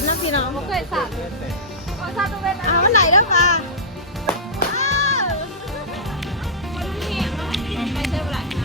ดนะพี่น้องบ่เคยสาดขอซาตัวเป็นอ้าวมันไหนแล้วค่ะอ้าวคนที่ไปเชื่อมหลายอ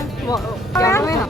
มบอกยังไม่หรอ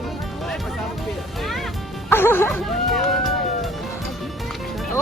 โอ้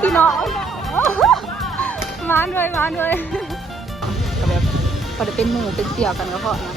พี่น้อง มาด้วยมาด้วยพอจะเป็นหมูเป็นเสี่ยวกันก็พอนะ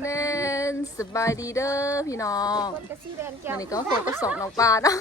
แน่นสบายดีเด้อพี่น้องคนกระซี่แดนแก้วัวนนี้ก็ฝนก็สองน้องปลาเนาะ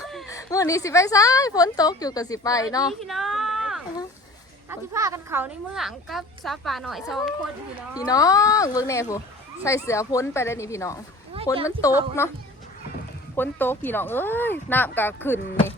วันนี้สิไปซ้ายฝนตกอยู่กับสิไปเนาะพี่น้องอาทิพากันเขาในเมืองกับซาป่าหน่อยสองคนพี่น้องพี่น้องเบิ่งแน่ผู้ใส่เสื้อพ้นไปแล้วนี่พี่น้องพ้นมันตกเนาะพ้นตกพี่น้องเอ้ยน้ำก็ขึ้นนี่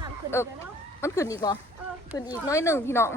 น้ำขึ้นเออไปแล้วมันขึ้นอีกบ่เออขึ้นอีกน้อยหนึ่งพี่น้อง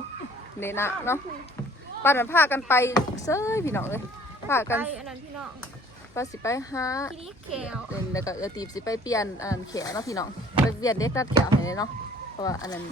เนี่ยนะเนาะป้านันพากันไปเซ้ยพี่น้องเอ้ยพาไปกันอันนั้นพี่น้อง ป้าสิไปหาทีนี้แขวเดินแล้วก็เออตีบสิไปเปลี่ยนอันนั้นแขนเนาะพี่น้องไปเปลี่ยนเด็ดตัดแขนให้เลยเนาะเพราะว่าอันนั้น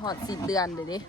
หอดสิเดือนเดี๋ยวนี้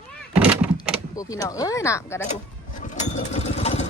ปูพี่น้องเอ้ยหน้ำกันนะปู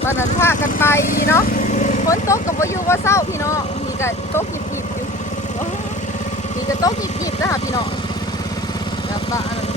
ตอนนั้นพากันไปเนาะฝนตกกับวายูว่าเศร้าพี่น้องมีกันตกหยิบหยิบอยู่มีกันตกหยิบหยิบนะคะพี่น้องแล้วก็อันนั้น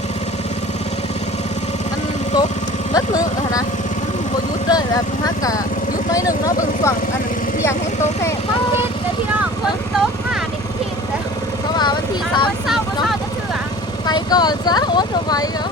มันตกเบิดมือนนะมันบ่หยุดเลยแบบฮักกะหยุดน้อยหนึ่งเนาะเบิ่งช่งอันนั้น เที่ยงให้โตแค่เขาคิดเลยพี่น้องคนโต๊ะมาเนี่ยคิดเลยเพราะว่าวันที่เอาสามวันสิเศร้าบวันเศเนาะร้าจะเถื่อไปก่อนจ้ะโอ้ทำไมเนาะ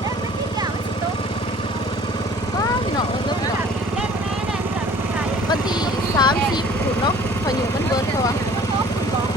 เล่นไม่คิดอย่างมันสิโต๊ะ ว้าวพี่น้องเออเริ่มพี่น้อง เล่นแม่เล่นแบบใส่ วันที่สามสิบขุนเนาะพายุมันเบิร์ดเพราะว่า โต๊ะคุณบอก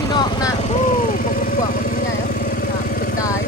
พี่น้องนะอู้บอกกว่ามันใหญ่แล้วนะสุดท้าย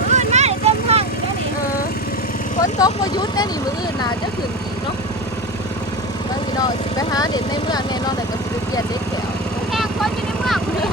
เออแม่เต็มห้องอีกแล้วนี่ เออฝนตกมายุดแน่นี่มืออื่นนะจะขึ้นอีกเนาะแล้วพี่น้องสิไปหาเด็ดในเมืองแน่นอนแต่ก็สิไปเปลี่ยนเด็ดแถว แข่งคนอยู่ในเมืองคุณนี่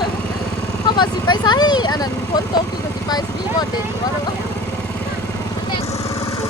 เข้ามาสิไปไซอันนั้นฝนตกอยู่ก็สิไปสิมีบอดเด่นว่าแล้วก็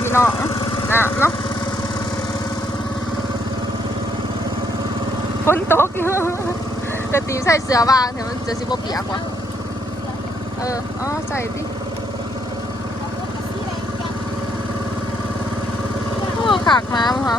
พี่น้ องอะเนาะฝนตกอยู่แต่ตีใส่เสื้อบางเดี๋ยวมันจะสิบเปียกว่ะเอออ๋อใส่ดิโอ้ขากน้ำค่ะ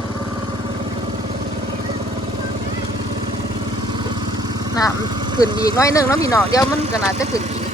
น้ำขึ้นอีกน้อยหนึ่งเนาะพี่น้องเดี๋ยวมันก็น่าจะขึ้นอีก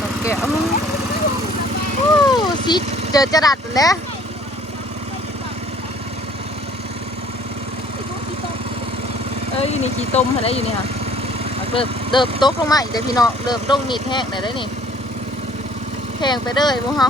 ดอกแก้วโอ้สิ เจอจะดัดแล้วเอ้ยอยู่นี่ขี้ต้มเห็นได้อยู่นี่ค่ะเดิบเดิบตกลงมาอีกเลยพี่น้องเดิบลงมีดแห้งได้ได้นี่แข็งไปเลยมั้งคะ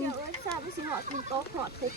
เดี๋ยวทราบว่าสิหอดคุณโต๊ะหอดทุก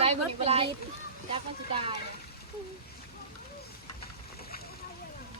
ได้บนไลจับมันสิตาย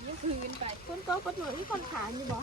ยังคืนไปคุณโต๊ะปวดหัวที่คนขาอยู่บ่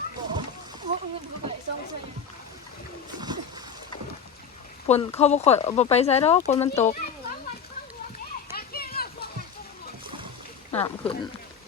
โอ้โหไปส่งใส่ฝนเขาบอกบ่ไปใส่ดอกฝนมันตกน้ำขึ้น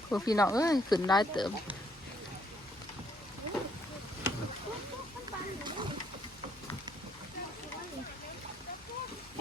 พวกพี่น้องเอ้ยขึ้นได้เติม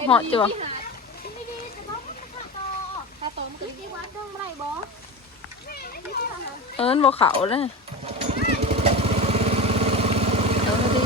เหาะจ้ะถ้าโตมันคือที่วัดต้องไรบ่เอิ้นบ่เขาเลยเอามาดิ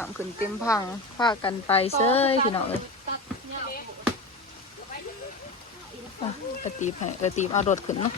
น้ำขึ้นเต็มพังพากันไปเซ้ยพี่น้องเอ้ยอะกระตีบให้กระตีบเอาโดดขึ้นเนาะ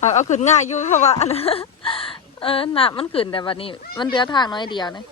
เอาเอาขึ้นง่ายอยู่เพราะว่าอันนั้นเออหน้ำมันขึ้นแต่วันนี้ มันเหลือทางน้อยเดียวเนี่ย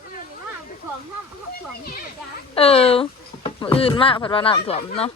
เออมืออื่นมากเพราะว่าน้ำท่วมเนาะ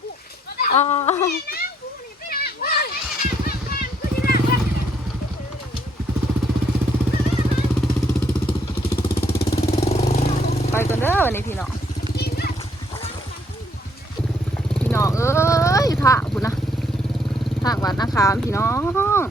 อ๋อไปกันเด้อวันนี้พี่น้องพี่น้องเอ้ยท่าคุณนะทางวัดนาคามพี่น้อง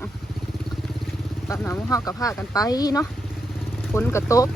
ตอนนั้นพวกเขากับพากันไปเนาะฝนกระตก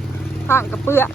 ทางกระเปื้อน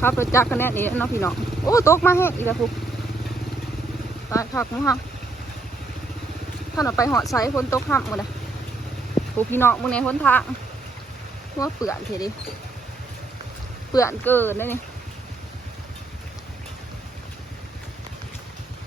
ขับรถจักกันแน่นี่เนาะพี่น้องโอ้ตกมาแห้งอีกแล้วพวกตายคักมั้งฮะท่านเอาไปหอดใช้ฝนตกห้ำกันนะพวกพี่น้องมึงในหนทาง ว่าเปื่อนเทดิเปื่อนเกินเลยนี่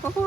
โอ้โห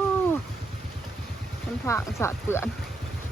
หนทางสาดเปื่อน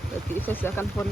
เดี๋ยวตีใส่เสื้อกันฝน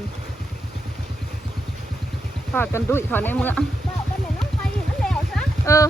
พากันดุยเขาในเมืองบ้านไหนน้องไปอยู่นั่นแล้วซะเออ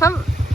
ถ้า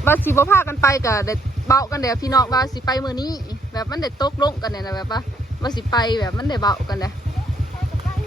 บาสิบ่พากันไปกับเด็ดเบากันเดี๋ยวพี่น้องว่าสิไปมื้อนี้ แบบมันเด็ดตกลงกันเนี่ยนะแบบว่าว่าสิไปแบบมันเด็ดเบากันเนี่ย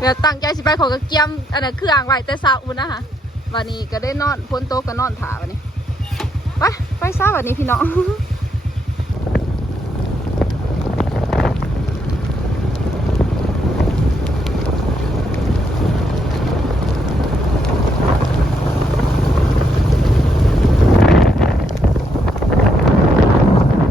แบบตั้งใจสิไปขอกระเกียมอันนั้นเครื่องไว้แต่เช้าอุ่นนะคะวันนี้ก็ได้นอนพ้นโต๊ะก็นอนถาวันนี้ ไปไปซะวันนี้พี่น้อง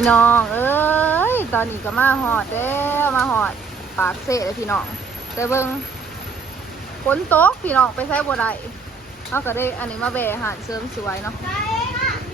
พี่น้อง เอ้ย ตอนนี้ก็มาหอดแล้วมาหอด ปากเสะเลยพี่น้อง แต่เบิ่งฝนตกพี่น้องไปใช้บัวได้เขาก็ได้อันนี้มาแบะอาหารเสริมสวยเนาะ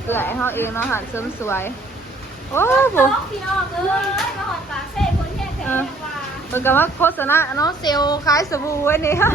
เกลือให้เขาเองเนาะอาหารเสริมสวย โอ้โหน้องพี่น้องเอ้ยมาหอดปากเซ่คนแค่แค่ว่าเปิดกันว่าโฆษณาเนาะเซลล์ขายสบู่ไว้นี่ไม่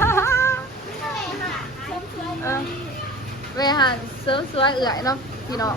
ค่ะชมเชยเออไปหารเสริมสวยเอื่อยเนาะพี่น้อง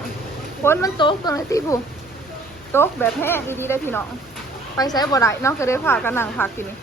ฝนมันตกตรงไหนที่ผู้ ตกแบบแห้งดีๆได้พี่น้อง ไปใช้บ่ได้เนาะก็ได้พากันนั่งพักทีนี้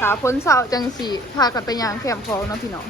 ขาพ้นเสาจังสีพากันไปยางแคมป์ของเนาะพี่น้อง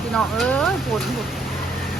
พี่น้องเอ้ยฝนผู้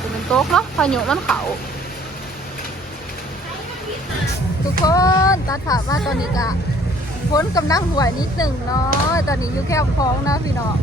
ฝนมันตกเนาะพายุมันเขาทุกคนตัดผ่ามาตอนนี้กะพ้นกำลังหวยนิดหนึ่งเนาะตอนนี้อยู่แค่พ้องนะพี่น้อง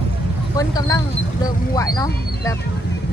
พ้นกำลังเริ่มหวยเนาะแบบ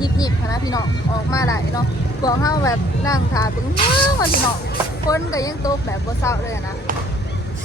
ยิบหยิบๆนะพี่น้องออกมาได้เนาะบอกเขาแบบนั่งขาตึงห้าวมาพี่น้องพ้นก็ยังตกแบบบ่เศร้าเลยอะนะ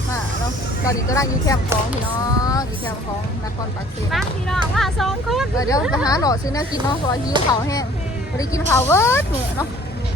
มาเนาะตอนนี้ก็ได้อยู่แคมป์ของพี่น้องอยู่แคมป์ของนครปักเซมาพี่น้องมาสองคนเดี๋ยวไปหาหน่อซื้อแน่กินเนาะเพราะว่าหิวข้าวแห้งไม่ได้กินข้าวเวิร์ดเนี่ยเนาะ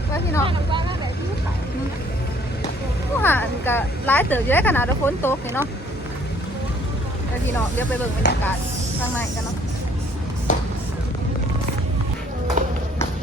ไปพี่น้องผู้หารก็ร้ายเติบอยู่ได้ขนาดว่าฝนตกนี่เนาะไปพี่น้องเดี๋ยวไปเบิ่งบรรยากาศข้างในกันเนาะ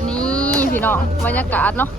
นี่พี่น้องบรรยากาศเนาะ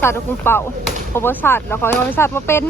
สัตว์กุมเป่าเพราะว่าสัตว์แล้วเขาเอาไปสัตว์มาเป็น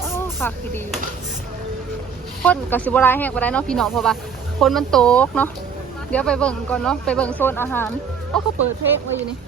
โอ้ฝากดีคนกับสิบรายแห้งไปได้เนาะพี่น้องเพราะว่าคนมันโตกเนาะเดี๋ยวไปเบิ่งก่อนเนาะไปเบิ่งโซนอาหารโอ้เขาเปิดเพลงไว้อยู่นี่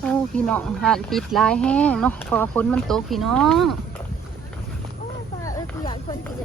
โอ้พี่น้องหานปิดลายแห้งเนาะเพราะว่าฝนมันตกพี่น้อง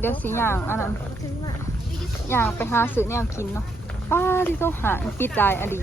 เดี๋ยวสิย่างอันนั้นถึงมาย่างไปหาซื้อแนวกินเนาะ ป้าที่ต้องหานปิดหลายอดี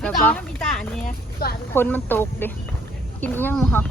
แบบว่ามีตาเนี่ยฝนมันตกเด้กินอิหยังมั้งคะ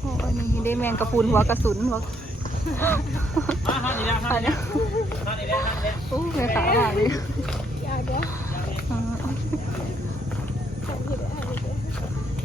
โอ้อันนี้ได้แมงกระพุนหัวกระสุนหัวอันเนี้ยโอ้แม่ขาหลายเลยอยากเดี๋ยวอืม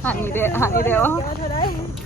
หันนี่เด้อหันนี่เด้อเดี๋ยวเท่าไร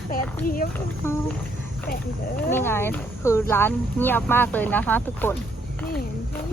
แปดทีมแปดเด้อนี่ไง คือร้านเงียบมากเลยนะคะ ทุกคนนี่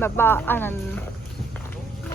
แบบว่าอันนั้น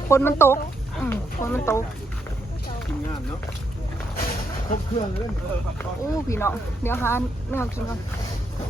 คนมันตกอืมคนมันตกงามเนาะครบเครื่องเลยอู้พี่น้องเดี๋ยวหาแนวกินก่อน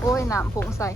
โอ้ยน้ำผงใส่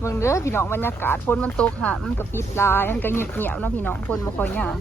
เบิ่งเด้อพี่น้องบรรยากาศฝนมันตกหามันก็ปิดลายมันก็เงียบเงียบๆเนาะพี่น้องคนบ่ค่อยย่าง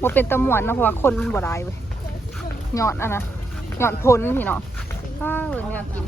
บ่เป็นตะมวนนะเพราะว่าคนมันบ่ได้เว้ยหยอดอันนะหยอดพ้นพี่น้องอ้าวเบิ่งแนวกิน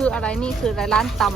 คืออะไรนี่คืออะไรร้านตำ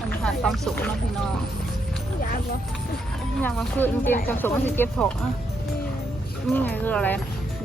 อาหารตำสุกเนาะพี่น้องอยากบ่อย่างมันคืออินเดียนกับสมมันคือเก็บถงอะนี่ไงคืออะไร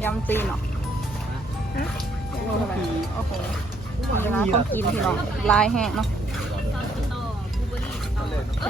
ยำจีนเหรอคืออะไรโอ้โหร้านต้องกินพี่น้องลายแห้งเนาะ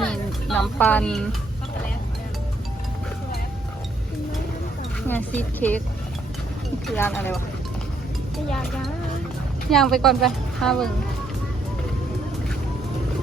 นี่น้ำปันงานซีดเค้กนี่คือร้านอะไรวะจะอยากยัง ย่างไปก่อนไปห้าเบิ่ง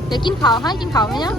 เดี๋ยวกินข้าวให้กินข้าวไหมเนี่ย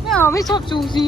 ไม่เอาไม่ชอบซูชิ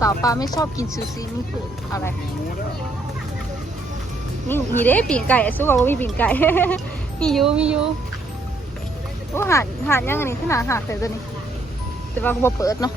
สาวปลาไม่ชอบกินซูชินี่คืออะไร นี่มีเด้ปีงไก่สู้ว่ามีปีงไก่ มีอยู่มีอยู่โอ้หานหานยังอันนี้ขนาดหักแต่ตัวนี้ แต่ว่าก็บ่เปิดเนาะ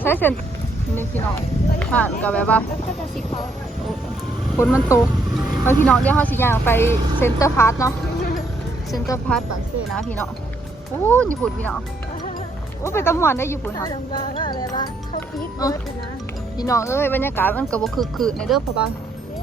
ใช้เส้นนี่พี่น้องหานกับแบบว่า ฝนมันตกแล้วพี่น้องเดี๋ยวเขาสิย่างไปเซ็นเตอร์พาร์ทเนาะเซ็นเตอร์พาร์ทบางซื่อนะพี่น้องโอ้ยญี่ปุ่นพี่น้องโอ้ไปตำหวนได้ญี่ปุ่นค่ะลำบากอะไรบ้างเขาปีกเออพี่น้องเอ้ยบรรยากาศมันก็บ่คือคือในเด้อเพราะว่า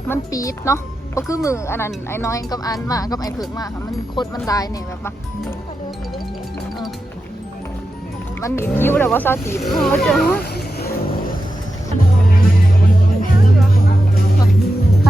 มันปีดเนาะก็คือมืออันนั้นไอ้น้อยกับอันมากับไอ้เผิกมาค่ะมันโคตรมันได้เนี่ยแบบว่าเออมันบีบคิ้วแต่ว่าซาจีบเขาเจอ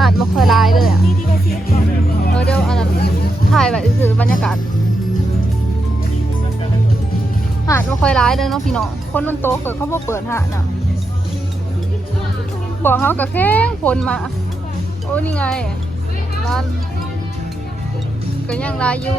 าดมาคอยลายเลยอะเออเดี๋ยวอันนั้นถ่ายแบบคือบรรยากาศหาดมาคอยร้ายเลยเนาะพี่น้องคนมันโตเกิดเขาบ่เปิดหาดน่ะบอกเขากับแข้งพลมา โอ้นี่ไงร้านก็ยังรายอยู่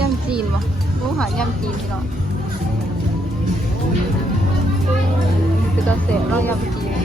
ย่างจีนวะรู้หาย่างจีนพี่น้องคือตาเสียเราย่างจีน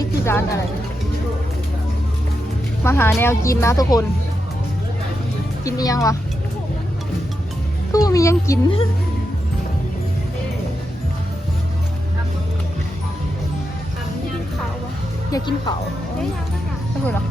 นี่คือร้านอะไร มาหาแนวกินนะทุกคน กินอิหยังวะก็บ่มียังกิน อยากกินเขาวเฮ้ยยังไม่หาทุกคนเหรอ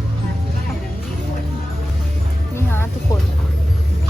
นี่ฮะทุกคน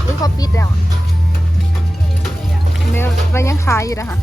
อุ้ยเขาปิดแล้วอะเนื้อมันยังขายอยู่นะคะ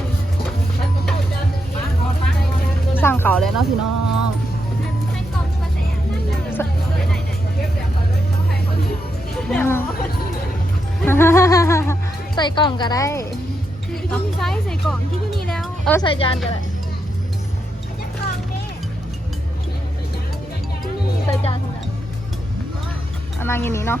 นางอย่างนี้เนาะ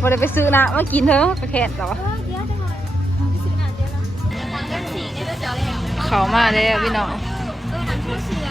วันเดี๋ยวไปซื้อนะมากินเถอะไปแข่แต่ว่าเออเดี๋ยวจะหน่อยไปซื้อหนาเดี๋ยวละกันสีเนี่ยเดี๋ยวจะเอาเลยเขามาแล้วพี่น้องเออหันผู้เสือ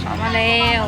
เขามาแล้ว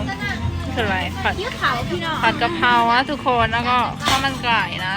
เท่าไหร่ผัดยิ้วเขาพี่น้องผัดกะเพราอะทุกคนแล้วก็ข้าวมันไก่นะ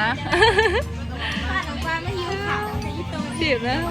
บ้านของป้าไม่ยิ้วเขาจะยิ้วตรงสิบแล้ว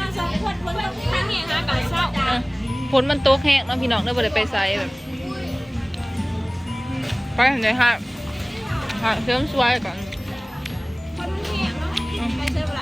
มาสองคนคนต้องข้างเนี่ยฮะกับเศร้าอะฝนมันตกแห้งเนาะพี่น้องได้บ่ได้ไปไซแบบ ไปเห็นไหมคะหาเสริมสวยก่อนคนมันเหี้ยเนาะไปเจออะไร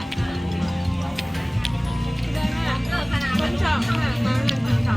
ได้มากเออขนาดคนชอบข้างหลังมาหนึ่งเขา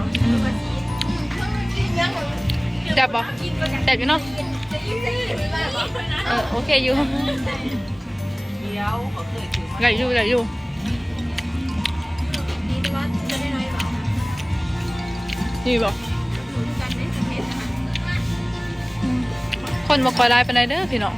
จับบ่จับอยู่เนาะเออโอเคอยู่ไหลอยู่ไหลอยู่ดีแต่ว่าจะได้น้อยเปล่านี่บ่กั คนบ่คอยไล่ไปไหนใดเด้อพี่น้อง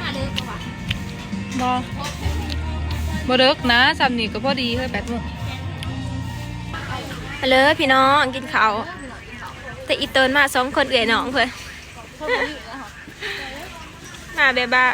มาเดิมกว่าบ่บ่เลิกนะสามนี่ก็พอดีเฮ้ยแปดโมงมาเลยพี่น้องกินข้าวแต่อีเตินมาสองคนเอื่อยน้องเพื่อนมาแบบว่า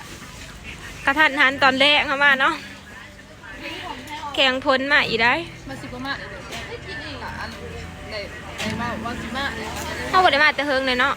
กระทันหันตอนแรกเข้ามาเนาะแข่งพ้นมาอีได้มาสิบ่มาได้กินอีกอะอันได้ได้มาว่าสิมาเนี่ยเข้าบ่ได้มาแต่เฮิงเลยเนาะ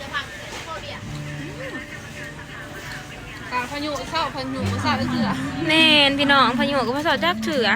กลางพายุเศร้าพายุบ่ทราบจักเทื่อแน่นพี่น้องพายุก็พอสอจักเถื่อ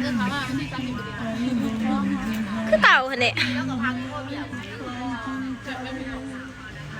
เดินทางมาวันที่30พอดีคือเต่าหั่นแหละ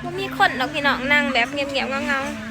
บ่มีคนหรอกพี่น้องนั่งแบบเงียบๆเงาๆ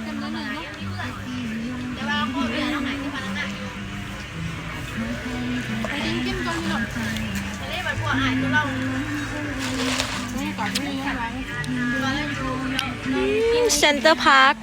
เซ็นเตอร์พาร์ค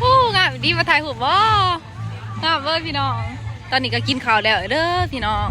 โอ้งามดีมาถ่ายหูปบ่งามเว้ยพี่น้อง ตอนนี้ก็กินข้าวแล้วเด้อพี่น้อง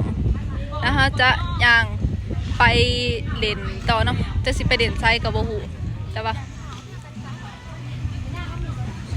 นะคะจะย่างไปเล่นต่อเนาะจะสิไปเล่นไซกับโบ่ฮู้แต่ว่า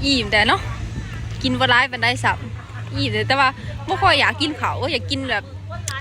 อิ่มแต่เนาะกินบ่ร้ายปานใดสับอิ่มแต่แต่ว่าบ่ค่อยอยากกินข้าวก็อยากกินแบบ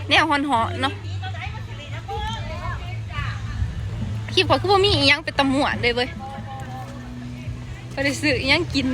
แนวฮอนหอเนาะ ลิปเขาคือว่ามีอียังเป็นตำหมวนเลยเว้ยก็ได้ซื้ออียังกิน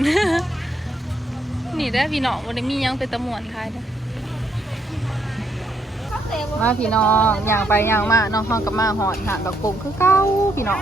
นี่ได้พี่น้องวันนี้มีหยังเป็นตำหมวนขายเด้อมาพี่น้องย่างไปย่างมาน้องห้องกับมาหอดหางกับกลมคือเก้าพี่น้อง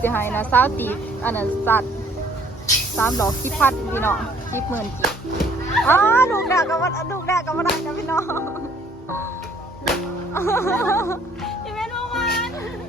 สิให้นะสาวตีอันนั้นสัตว์สามดอกคิดพัดพี่น้องคิดหมื่นกีบอ้าดูแดกกับมันดูแดกกับมันได้นะพี่น้อง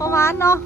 ประมาณเนาะ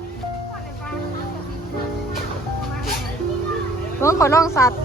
เมื่อขอยลองสัตว์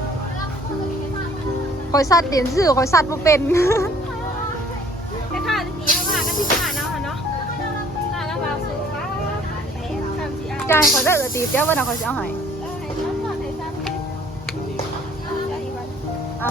ขอยสัตว์เด่นสื่อขอยสัตว์มาเป็นแค่ข้าวจะสีเอามาก็ที่ข้าเนาะเนาะน่าแล้วมาซื้อป้าทำสีเอาใจายขอยได้เออตีบเดี๋ยววันนั้นขอยจะเอาให้อะ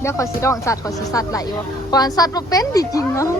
เดี๋ยวขอยสิลองสัตว์ขอยสิสัตว์ไหลวะก่อนสัตว์มาเป็นจริงๆเนาะ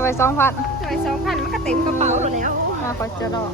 จะไปสองพันจะไปสองพันมันก็เต็มกระเป๋าหมดแล้วมาขอยจะลอง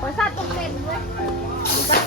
ขอยสัตว์ต้องเป็นด้วย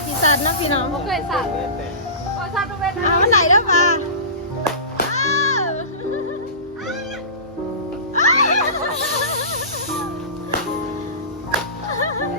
สีสันนะพี่น้องเคยสัตว์ขอยสัตว์ต้องเป็นเอาไหนแล้วมา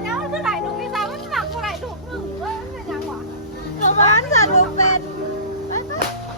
แล้วมันคือไหนลูกพี่สาวมันหนักเท่าไหร่ลูกหนึ่งเว้ยมันเป็นยังวะตัวบ้านสัตว์ลูกเป็น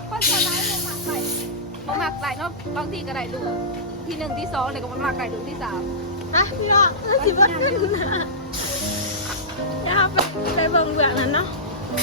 คนสมัยมันหมักไหลมันหมักไหลเนาะบางทีก็ได้ดู ที่หนึ่งที่สองเลยก็มันหมักไหลดูที่สามอะพี่น้องสิบวันขึ้นนะอย่าไปไปเบิ่งเบื้องนั้นเนาะ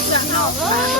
เบื้องนอกเอ้ย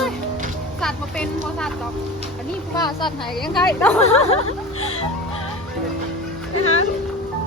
สัตว์มาเป็นพอสัตว์ดอกอันนี้ว่าสัตว์หายยังไงเนาะนะคะ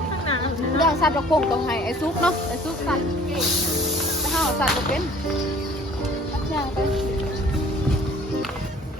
ข้างหน้าเรื่องสัตว์เราคงต้องให้ไอ้ซุกเนาะไอ้ซุกสัตว์เก่งแต่ถ้าเอาสัตว์มาเป็นรับย่างไป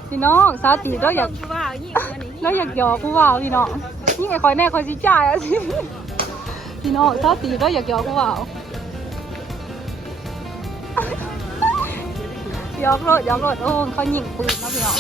พี่น้องสาตีเราอยากว่ายิ่งกว่านี้เราอยากหยอกผู้ว่าวพี่น้อง นี่ไงคอยแน่คอยสิจ่ายอะสิพี่น้องสาตีเราอยากหยอกผู้ว่าวหยอกโลดหยอกโลดโอ้เขายิงปืนเนาะพี่น้อง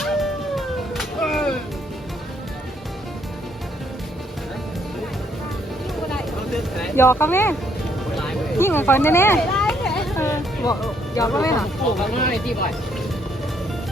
หยอกกันไหมยิ่งกว่าคนแน่ๆเออบอกหยอกกันไหมคะโอ้ก็ง่ายที่บ่อย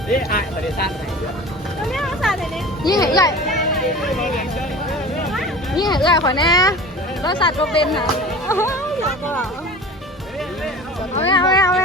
นี่อะประเดี๋ยวสั้นไหนแล้วเนี่ยภาษาไหนเนี่ยยิ่งเห็นใหญ่ ยิ่งเห็นใหญ่ขอยแน่รถสัตว์รถเบนค่ะหยอกก็เอาไหมเอาไหมเอาไหม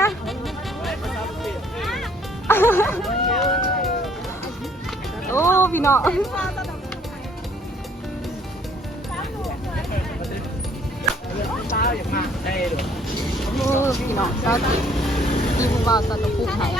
โอ้พี่น้องเช้าอย่างมากได้หรอโอ้พี่น้องเศร้าจริงที่ผู้บ่าวสัตว์ตะคุกไทย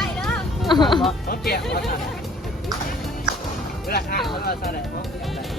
เขาเกียวเขาสั่นเวลาอ่านเขาสั่นอะไรเขาสั่นอะได้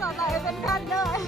สอดไหลเป็นกันเลย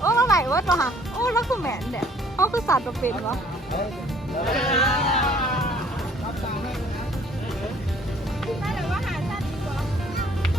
โอ้เราไหลวัดป่ะฮะโอ้แล้วคือแหมนเนี่ยเขาคือสัตว์ตัวเป็นวะ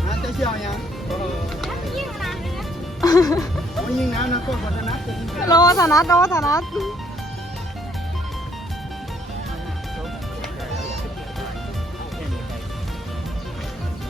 อะจะเชี่ยวยังไม่ยิงน้ำนะก็วัฒนธรรมโลธนัทโลธนัท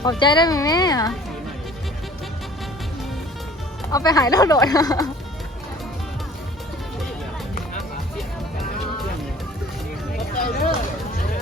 อบใจได้ไหมแม่อะเอาไปหายแล้วโดด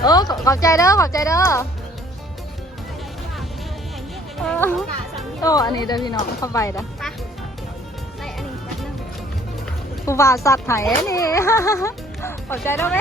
เออขอขอบใจเด้อขอบใจเด้อเออโอ้อันนี้เด้อพี่น้องเข้าไปเด้อใส่อันนี้แป๊บนึงกูว่าสัตว์ไหนนี่ขอบใจด้วยไหม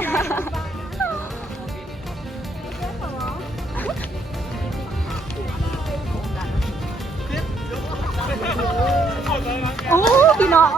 โอ้พี่น้อง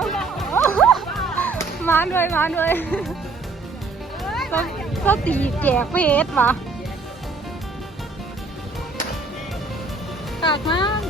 มาด้วยมาด้วยก็ก็ตีแจกเฟสว่ะตากมาก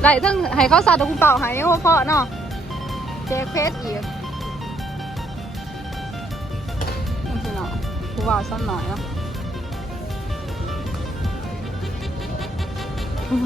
ไหลทั้งให้เขาสัตว์ตะกุเป่าให้ว่าเพาะเนาะแจกเพชรอีกนี่สิเนาะกูว่าซ้ำหน่อยเนาะ พี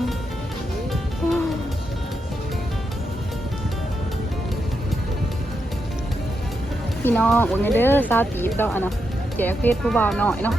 ่น้องวันนี้เด้อซาตีบดอกอะเนาะแจกเพศผู้บ่าวหน่อยเนาะ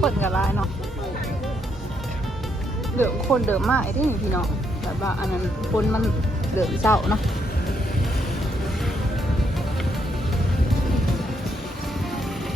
คนกับลายเนาะเดิมคนเดิมมากไอ้ที่นี่พี่น้องแต่ว่าอันนั้นคนมันเดิมเจ้าเนาะ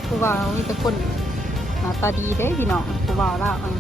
ผู้บ่าวมีแต่คน หน้าตาดีเด้พี่น้องผู้ว่าล่ะอัง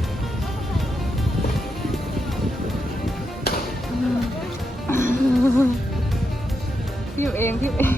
พิวเองพิวเอง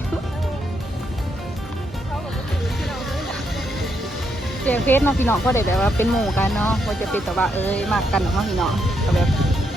เสียงเพชรเนาะพี่น้องก็ได้แบบว่าเป็นหมู่กันเนาะว่าจะเป็นแบบว่าเอ้ยมากกันเนาะพี่น้องก็แบบ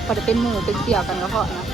ก็จะเป็นหมู่เป็นเสี่ยวกันก็พอนะ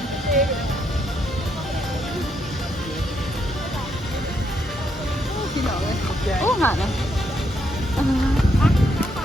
พี่น้องเลยโอ้หานะ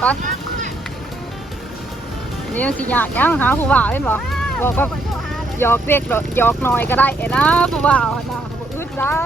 ไปนี่ยังสิยากยังหาผู้ว่าเป็นบ่บอกว่าหยอกเด็กดอกหยอกหน่อยก็ได้เอนะผู้ว่าเอานะอึดได้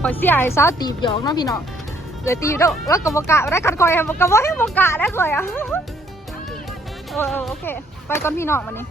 ขอเสียไอ้สาวตีบหยอกนะพี่น้องเลยตีบแล้วแล้วกบกะได้ขัดคอยบกะบ่ให้บกะได้คอยอะโอเค ไปก่อนพี่น้องวันนี้